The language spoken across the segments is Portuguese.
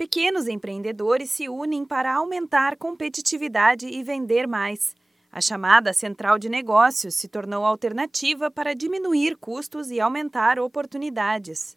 Pequenos empreendedores se unem para aumentar competitividade e vender mais. A chamada Central de Negócios se tornou alternativa para diminuir custos e aumentar oportunidades.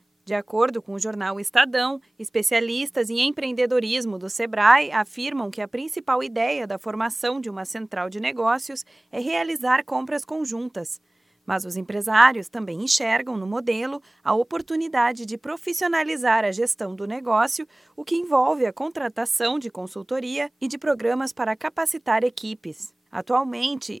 De acordo com o jornal Estadão, especialistas em empreendedorismo do Sebrae afirmam que a principal ideia da formação de uma central de negócios é realizar compras conjuntas. Mas os empresários também enxergam no modelo a oportunidade de profissionalizar a gestão do negócio, o que envolve a contratação de consultoria e de programas para capacitar equipes. Atualmente,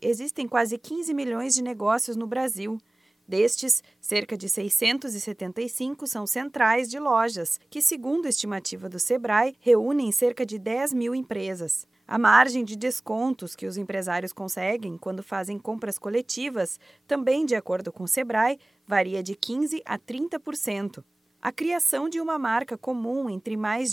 existem quase 15 milhões de negócios no Brasil. Destes, cerca de 675 são centrais de lojas, que, segundo a estimativa do Sebrae, reúnem cerca de 10 mil empresas. A margem de descontos que os empresários conseguem quando fazem compras coletivas, também de acordo com o Sebrae, varia de 15% a 30%. A criação de uma marca comum entre mais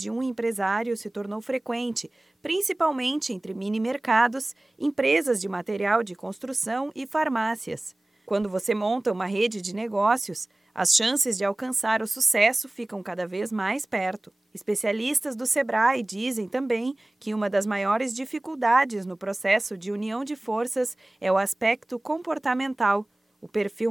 de um empresário se tornou frequente, principalmente entre mini mercados, empresas de material de construção e farmácias. Quando você monta uma rede de negócios, as chances de alcançar o sucesso ficam cada vez mais perto. Especialistas do Sebrae dizem também que uma das maiores dificuldades no processo de união de forças é o aspecto comportamental. O perfil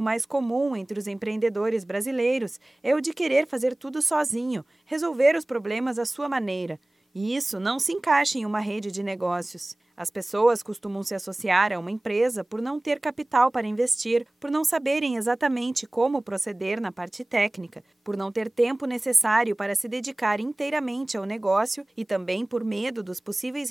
mais comum entre os empreendedores brasileiros é o de querer fazer tudo sozinho, resolver os problemas à sua maneira. E isso não se encaixa em uma rede de negócios. As pessoas costumam se associar a uma empresa por não ter capital para investir, por não saberem exatamente como proceder na parte técnica, por não ter tempo necessário para se dedicar inteiramente ao negócio e também por medo dos possíveis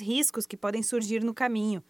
riscos que podem surgir no caminho.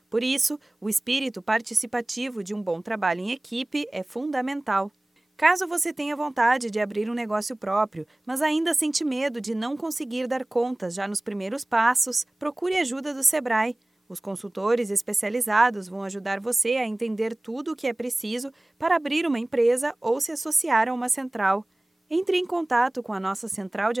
Por isso, o espírito participativo de um bom trabalho em equipe é fundamental. Caso você tenha vontade de abrir um negócio próprio, mas ainda sente medo de não conseguir dar contas já nos primeiros passos, procure ajuda do Sebrae. Os consultores especializados vão ajudar você a entender tudo o que é preciso para abrir uma empresa ou se associar a uma central. Entre em contato com a nossa central de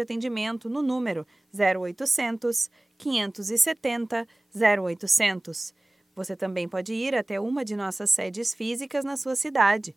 atendimento no número 0800 570 0800. Você também pode ir até uma de nossas sedes físicas na sua cidade.